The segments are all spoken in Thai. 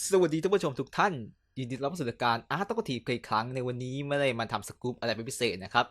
สวัสดีท่านผู้ชมทุกท่าน ยินดีรับสู่รายการอาร์ตตกทีอีกครั้งในวันนี้ไม่ได้มาทำสกู๊ปอะไรเป็นพิเศษนะครับ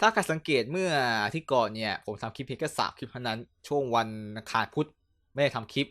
ถ้าใครสังเกตเมื่อที่ก่อนเนี่ย ผมทำคลิปเพียงแค่สามคลิปเท่านั้น ช่วงวันอังคารพุธไม่ได้ทำคลิป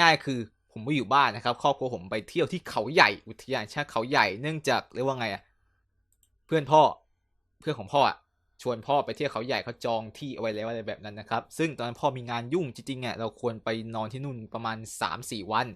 ง่ายๆคือผมไม่อยู่บ้านนะครับ ครอบครัวผมไปเที่ยวที่เขาใหญ่อุทยานชาติเขาใหญ่เนื่องจากเรียกว่าไงอะเพื่อนพ่อเพื่อนของพ่ออะชวนพ่อไปเที่ยวเขาใหญ่เขาจองที่เอาไว้แล้วอะไรแบบนั้นนะครับ ซึ่งตอนนั้นพ่อมีงานยุ่งจริงๆอะเราควรไปนอนที่นู่นประมาณ 3-4 วัน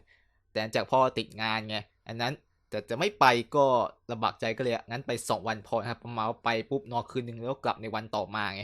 แต่จากพ่อติดงานไงอันนั้นแต่จะไม่ไปก็ลำบากใจก็เลยงั้นไป 2 วันพอครับประมาณไปปุ๊บนอนคืนนึงแล้วกลับในวันต่อมาไง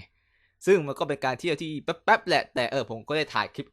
ซึ่งมันก็เป็นการเที่ยวที่แป๊บๆแหละแต่เออผมก็ได้ถ่ายคลิป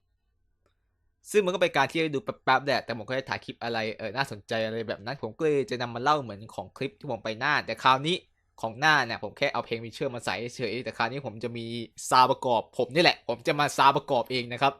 ซึ่งมันก็เป็นการเที่ยวที่ดูแป๊บๆแหละแต่ผมก็ได้ถ่ายคลิปอะไรเออน่าสนใจอะไรแบบนั้น ผมก็เลยจะนำมาเล่าเหมือนของคลิปที่ผมไปหน้า แต่คราวนี้ของหน้าเนี่ยผมแค่เอาเพลงวิเชอร์มาใส่เฉยแต่คราวนี้ผมจะมีซาวประกอบ ผมนี่แหละ ผมจะมาซาวประกอบเองนะครับ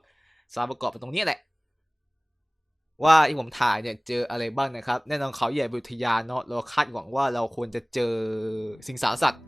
ซาวประกอบตรงนี้แหละ ว่าที่ผมถ่ายเนี่ยเจออะไรบ้างนะครับแน่นอนเขาใหญ่บุทยานเนาะเราคาดหวังว่าเราควรจะเจอสิงสารสัตว์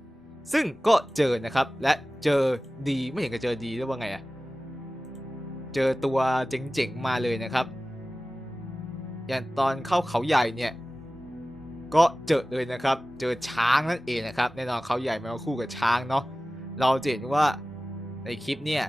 ซึ่งก็เจอนะครับและเจอดีไม่เห็นจะเจอดีหรือว่าไงอะเจอตัวเจ๋งๆมาเลยนะครับ อย่างตอนเข้าเขาใหญ่เนี่ยก็เจอเลยนะครับ เจอช้างนั่นเองนะครับแน่นอนเขาใหญ่มาคู่กับช้างเนาะเราเห็นว่าในคลิปเนี่ย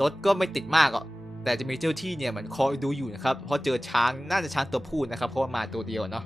รถก็ไม่ติดมากหรอก แต่จะมีเจ้าที่เนี่ยเหมือนคอยดูอยู่นะครับเพราะเจอช้างน่าจะช้างตัวผู้นะครับ เพราะว่ามาตัวเดียวเนาะ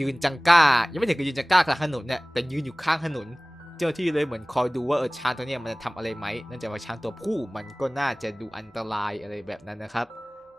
ยืนจังก้า ยังไม่ถึงกับยืนจังก้ากลางถนนเนี่ยแต่ยืนอยู่ข้างถนน เจ้าที่เลยเหมือนคอยดูว่าเออช้างตัวเนี้ยมันจะทำอะไรไหมเนื่องจากว่าช้างตัวผู้มันก็น่าจะดูอันตรายอะไรแบบนั้นนะครับ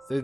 ซึ่ง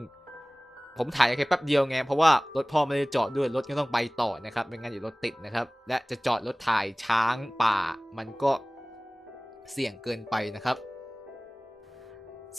ผมถ่ายแค่แป๊บเดียวไงเพราะว่ารถพ่อไม่ได้จอดด้วยรถก็ต้องไปต่อนะครับไม่งั้นเดี๋ยวรถติดนะครับ และจะจอดรถถ่ายช้างป่า มันก็เสี่ยงเกินไปนะครับ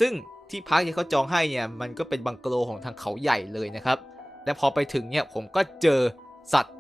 ซึ่ง ที่พักที่เขาจองให้เนี่ยมันก็เป็นบังกะโลของทางเขาใหญ่เลยนะครับ และพอไปถึงเนี่ยผมก็เจอสัตว์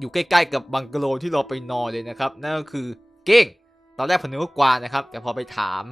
อยู่ใกล้ๆ กับบังกะโลที่เราไปนอนเลยนะครับ นั่นก็คือเก้ง ตอนแรกผมนึกว่ากวางนะครับ แต่พอไปถาม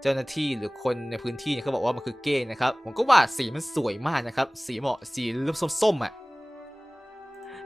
เจ้าหน้าที่หรือคนในพื้นที่เนี่ยเขาบอกว่ามันคือเก้งนะครับ ผมก็ว่าสีมันสวยมากนะครับ สีเหมาะสีเริ่มส้มๆอะ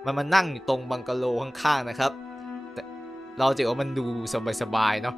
มันมานั่งอยู่ตรงบังกะโลข้างๆนะครับ แต่เราจะเห็นว่ามันดูสบายๆเนาะ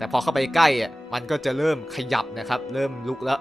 แต่พอเข้าไปใกล้อะมันก็จะเริ่มขยับนะครับ เริ่มลุกแล้ว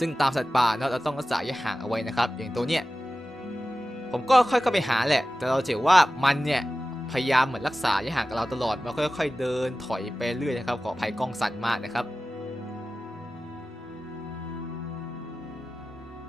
ซึ่งตามสัตว์ป่าเนาะเราต้องรักษาระยะห่างเอาไว้นะครับ อย่างตัวเนี้ยผมก็ค่อยเข้าไปหาแหละ แต่เราเจอว่ามันเนี่ยพยายามเหมือนรักษาระยะห่างกับเราตลอดมันค่อย ๆ เดินถอยไปเรื่อยนะครับขออภัยกล้องสั่นมากนะครับ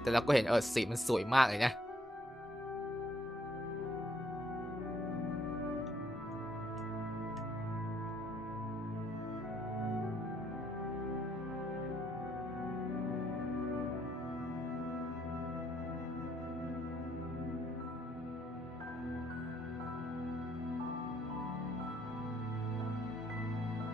แต่เราก็เห็นเออสีมันสวยมากเลยนะ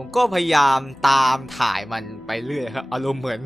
ผมก็พยายามตามถ่ายมันไปเรื่อยครับอารมณ์เหมือน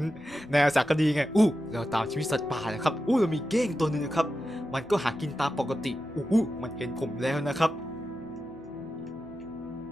แนวสารคดีไงอู้เราตามชีวิตสัตว์ป่านะครับอู้เรามีเก้งตัวหนึ่งนะครับ มันก็หากินตามปกติอู้มันเห็นผมแล้วนะครับ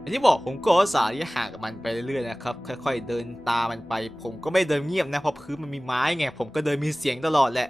อันนี้บอกผมก็สายห่างกับมันไปเรื่อยๆนะครับค่อย ๆ เดินตามมันไป ผมก็ไม่เดินเงียบนะเพราะพื้นมันมีไม้ไงผมก็เดินมีเสียงตลอดแหละ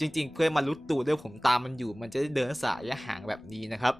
จริง ๆ เพื่อมารู้ตัวด้วยผมตามมันอยู่ มันจะได้เดินสายห่างแบบนี้นะครับ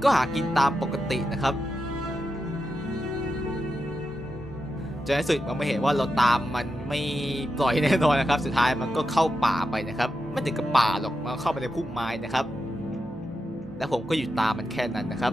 มันก็หากินตามปกตินะครับจนในสุดมันไม่เห็นว่าเราตามมันไม่ปล่อยแน่นอนนะครับ สุดท้ายมันก็เข้าป่าไปนะครับ ไม่ถึงกับป่าหรอกมันเข้าไปในพุ่มไม้นะครับ แล้วผมก็อยู่ตามมันแค่นั้นนะครับ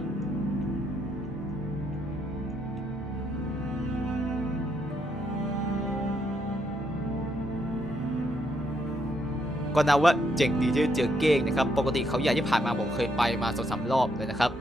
ก็นับว่าเจ๋งดีที่เจอเก้งนะครับ ปกติเขาใหญ่ที่ผ่านมาผมเคยไปมาสองสามรอบเลยนะครับ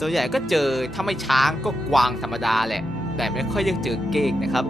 ส่วนใหญ่ก็เจอถ้าไม่ช้างก็กวางธรรมดาแหละ แต่ไม่ค่อยได้เจอเก้งนะครับ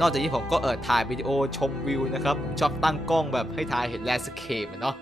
นอกจากนี้ผมก็เออถ่ายวิดีโอชมวิวนะครับชอบตั้งกล้องแบบให้ถ่ายเห็นแลนด์สเคปเนาะ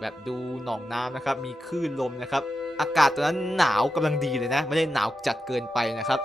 แบบดูหนองน้ำนะครับ มีคลื่นลมนะครับ อากาศตอนนั้นหนาวกำลังดีเลยนะ ไม่ได้หนาวจัดเกินไปนะครับ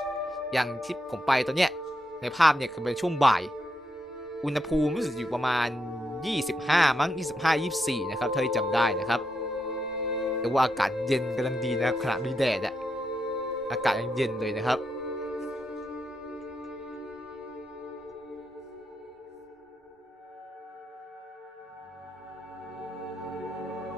อย่างที่ผมไปตอนเนี้ยในภาพเนี่ยคือเป็นช่วงบ่าย อุณหภูมิรู้สึกอยู่ประมาณ 25 มั้ง 25 24 นะครับ เท่าที่จำได้นะครับ แต่ว่าอากาศเย็นกำลังดีนะครับขณะมีแดดอะอากาศยังเย็นเลยนะครับ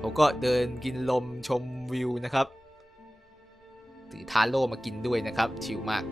ผมก็เดินกินลมชมวิวนะครับถือทาโร่มากินด้วยนะครับ ชิลมาก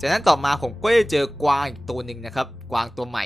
จากนั้นต่อมาผมก็ได้เจอกวางอีกตัวหนึ่งนะครับ กวางตัวใหม่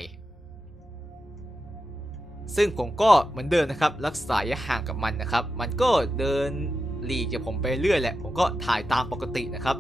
ซึ่งผมก็เหมือนเดิมนะครับ รักษาระยะห่างกับมันนะครับ มันก็เดินหลีกจากผมไปเรื่อยแหละ ผมก็ถ่ายตามปกตินะครับ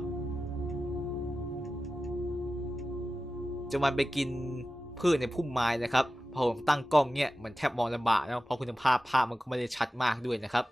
จนมันไปกินพืชในพุ่มไม้นะครับพอผมตั้งกล้องเนี่ยมันแทบมองลำบากนะเพราะคุณภาพภาพมันก็ไม่ได้ชัดมากด้วยนะครับ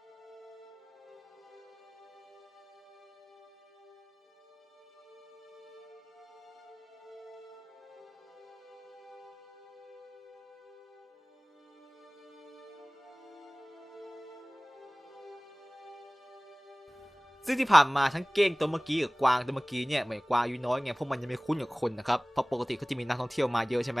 ซึ่งที่ผ่านมาทั้งเก้งตัวเมื่อกี้กับกวางตัวเมื่อกี้เนี่ยเหมือนกวางอายุน้อยไงเพราะมันยังไม่คุ้นกับคนนะครับเพราะปกติเขาจะมีนักท่องเที่ยวมาเยอะใช่ไหม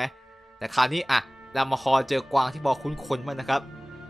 แต่คราวนี้อะเรามาคอเจอกวางที่พอคุ้นคนมากนะครับ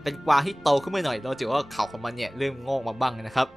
เป็นกวางที่โตขึ้นมาหน่อยเราเจอว่าเขาของมันเนี่ยเริ่มงอกมาบ้างนะครับ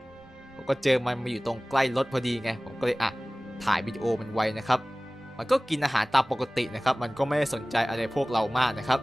ผมก็เจอมันมาอยู่ตรงใกล้รถพอดีไงผมก็เลยอะถ่ายวิดีโอมันไว้นะครับ มันก็กินอาหารตามปกตินะครับ มันก็ไม่ได้สนใจอะไรพวกเรามากนะครับ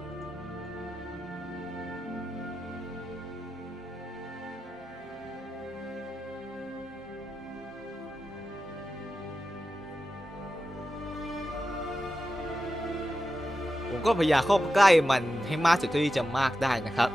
ก็พยายามเข้าใกล้มันให้มากสุดเท่าที่จะมากได้นะครับ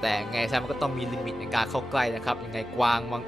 แต่ไงใช่มันก็ต้องมีลิมิตในการเข้าใกล้นะครับยังไงกวางมัน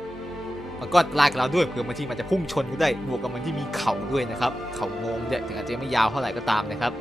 มันก็ลากเราด้วยเผื่อบางทีมันจะพุ่งชนก็ได้บวกกับมันที่มีเข่าด้วยนะครับเข่างงเนี่ยถึงอาจจะไม่ยาวเท่าไหร่ก็ตามนะครับ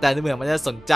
แต่ในเมื่อมันจะสนใจ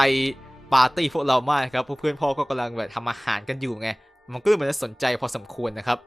ปาร์ตี้พวกเรามากครับเพราะเพื่อนพ่อก็กำลังแบบทำอาหารกันอยู่ไง มันก็เลยมันจะสนใจพอสมควรนะครับ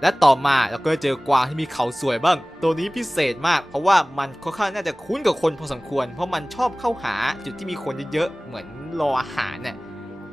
และต่อมาเราก็เจอกวางที่มีเขาสวยบ้าง ตัวนี้พิเศษมาก เพราะว่ามันค่อนข้างน่าจะคุ้นกับคนพอสมควร เพราะมันชอบเข้าหาจุดที่มีคนเยอะๆเหมือนรออาหารเนี่ย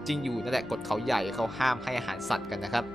จริงอยู่นั่นแหละกฎเขาใหญ่เขาห้ามให้อาหารสัตว์กันนะครับ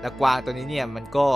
และกวางตัวนี้เนี่ยมันก็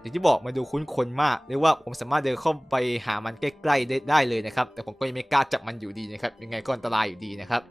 อย่างที่บอกมันดูคุ้นคนมากเรียกว่าผมสามารถเดินเข้าไปหามันใกล้ๆได้ได้เลยนะครับ แต่ผมก็ยังไม่กล้าจับมันอยู่ดีนะครับยังไงก็อันตรายอยู่ดีนะครับ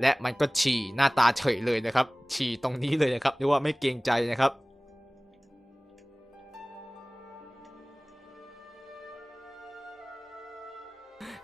และมันก็ฉี่หน้าตาเฉยเลยนะครับ ฉี่ตรงนี้เลยนะครับเรียกว่าไม่เกรงใจนะครับ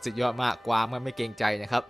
สุดยอดมากกวางมันไม่เกรงใจนะครับ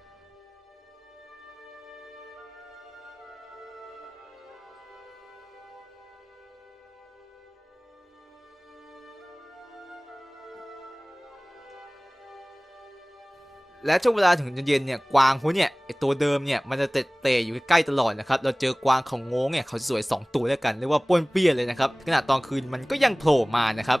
และช่วงเวลาถึงเย็นเนี่ยกวางพวเนี่ยไอตัวเดิมเนี่ยมันจะเตะอยู่ใกล้ตลอดนะครับเราเจอกวางของงงเนี่ยเขาสวย 2 ตัวด้วยกันเรียกว่าป้วนเปี้ยนเลยนะครับขณะตอนคืนมันก็ยังโผล่มานะครับ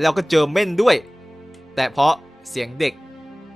แล้วก็เจอเม่นด้วย แต่เพราะเสียงเด็ก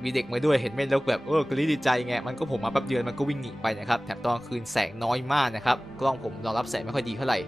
มีเด็กมาด้วยเห็นเม่นแล้วแบบเออกรี๊ดดีใจไงมันก็ผมมาแป๊บเดียวมันก็วิ่งหนีไปนะครับแถมตอนคืนแสงน้อยมากนะครับกล้องผมรองรับแสงไม่ค่อยดีเท่าไหร่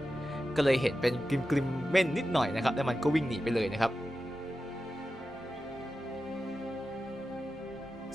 ก็เลยเห็นเป็นกริมกริมๆเม่นนิดหน่อยนะครับแล้วมันก็วิ่งหนีไปเลยนะครับ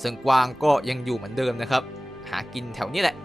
ซึ่งกวางก็ยังอยู่เหมือนเดิมนะครับ หากินแถวนี้แหละ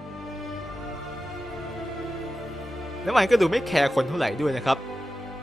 แล้วมันก็ดูไม่แคร์คนเท่าไหร่ด้วยนะครับ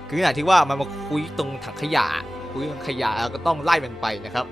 คือขนาดที่ว่ามันมาคุยตรงถังขยะ คุยตรงขยะก็ต้องไล่มันไปนะครับ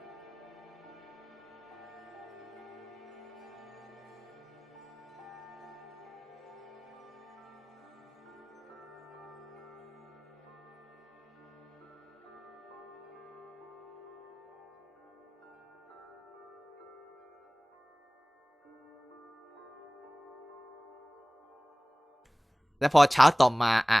และพอเช้าต่อมาอะ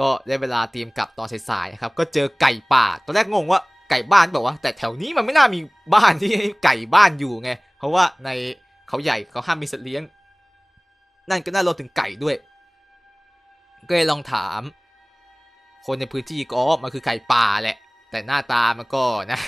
ก็ได้เวลาเตรียมกลับตอนสายๆนะครับก็เจอไก่ป่า ตอนแรกงงว่าไก่บ้านบอกว่าแต่แถวนี้มันไม่น่ามีบ้านที่ไก่บ้านอยู่ไง เพราะว่าในเขาใหญ่เขาห้ามมีสัตว์เลี้ยง นั่นก็น่ารวมถึงไก่ด้วย ก็เลยลองถาม คนในพื้นที่ก็มันคือไก่ป่าแหละ แต่หน้าตามันก็นะ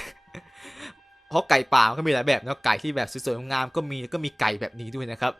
เพราะไก่ป่ามันก็มีหลายแบบเนอะไก่ที่แบบสวยๆงามก็มีแล้วก็มีไก่แบบนี้ด้วยนะครับ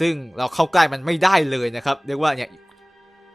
ซึ่งเราเข้าใกล้มันไม่ได้เลยนะครับเรียกว่าเนี่ย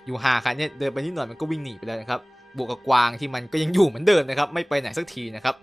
อยู่ห่างกันเนี่ยเดินไปนิดหน่อยมันก็วิ่งหนีไปแล้วนะครับบวกกับกวางที่มันก็ยังอยู่เหมือนเดิมนะครับ ไม่ไปไหนสักทีนะครับ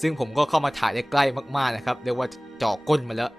ซึ่งผมก็เข้ามาถ่ายได้ใกล้มากๆนะครับเรียกว่าจ่อก้นมาแล้ว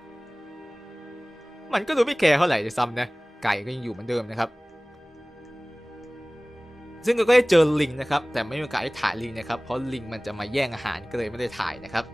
มันก็ดูไม่แคร์เท่าไหร่จะซ้ำนะ ไก่ก็ยังอยู่เหมือนเดิมนะครับ ซึ่งก็ได้เจอลิงนะครับแต่ไม่มีโอกาสได้ถ่ายลิงนะครับเพราะลิงมันจะมาแย่งอาหารก็เลยไม่ได้ถ่ายนะครับ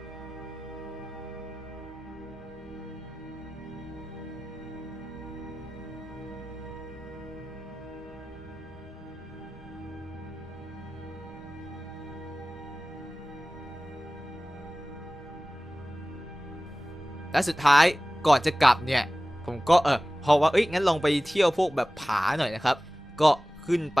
และสุดท้ายก่อนจะกลับเนี่ย ผมก็เออพอว่าเอ้ยงั้นลองไปเที่ยวพวกแบบผาหน่อยนะครับ ก็ขึ้นไป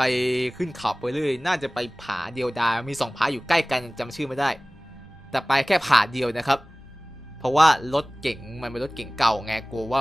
ขึ้นเขาไปเรื่อยน่าจะไปผาเดียวดายมีสองผาอยู่ใกล้กันจำชื่อไม่ได้ แต่ไปแค่ผาเดียวนะครับ เพราะว่ารถเก่งมันเป็นรถเก่งเก่าไงกลัวว่า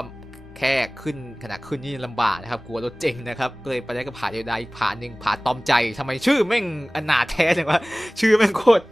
แค่ขึ้นขนาดขึ้นนี่ลำบากนะครับ กลัวรถเจ๊งนะครับก็เลยไปได้กับผาเดียวดายอีกผาหนึ่งผาตอมใจทำไมชื่อแม่งอนาแท้จังวะชื่อแม่งโคตร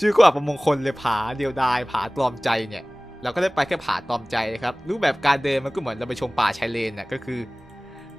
ชื่อก็อับมงคลเลยผาเดียวดายผาตรอมใจเนี่ย เราก็ได้ไปแค่ผาตรอมใจครับ รูปแบบการเดินมันก็เหมือนเราไปชมป่าชายเลนน่ะก็คือ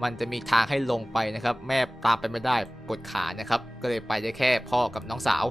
มันจะมีทางให้ลงไปนะครับ แม่ตามไปไม่ได้ปวดขานะครับ ก็เลยไปได้แค่พ่อกับน้องสาว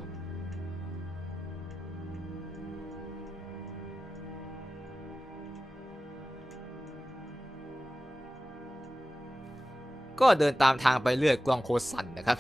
ก็เดินตามทางไปเรื่อยกลองโคสันนะครับ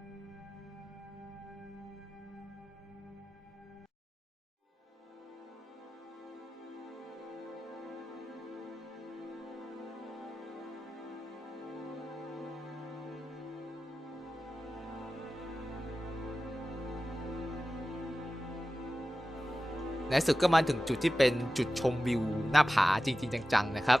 ในสุดก็มาถึงจุดที่เป็นจุดชมวิวหน้าผาจริง ๆ จังๆนะครับ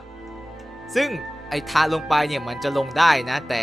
ซึ่งไอ้ทางลงไปเนี่ยมันจะลงได้นะแต่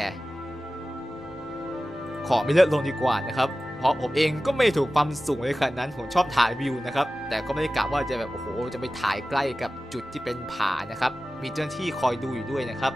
ขอไม่เลือกลงดีกว่านะครับ เพราะผมเองก็ไม่ถูกความสูงเลยขนาดนั้นผมชอบถ่ายวิวนะครับ แต่ก็ไม่ได้กะว่าจะแบบโอ้โหจะไปถ่ายใกล้กับจุดที่เป็นผานะครับ มีเจ้าหน้าที่คอยดูอยู่ด้วยนะครับ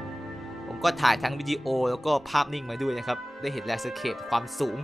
ผมก็ถ่ายทั้งวิดีโอแล้วก็ภาพนิ่งมาด้วยนะครับ ได้เห็นแลสเคปความสูง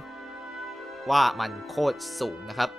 ว่ามันโคตรสูงนะครับ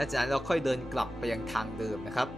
และจากนั้นเราค่อยเดินกลับไปยังทางเดิมนะครับ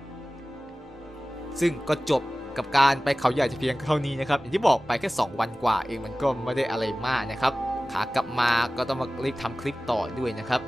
ซึ่งก็จบกับการไปเขาใหญ่เพียงเท่านี้นะครับ อย่างที่บอกไปแค่ 2 วันกว่าเองมันก็ไม่ได้อะไรมากนะครับ ขากลับมาก็ต้องมารีบทำคลิปต่อด้วยนะครับ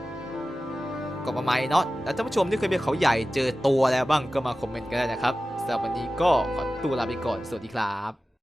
ก็ประมาณนี้เนาะแล้วท่านผู้ชมที่เคยไปเขาใหญ่เจอตัวแล้วบ้างก็มาคอมเมนต์กันได้นะครับสำหรับวันนี้ก็ขอตัวลาไปก่อน สวัสดีครับ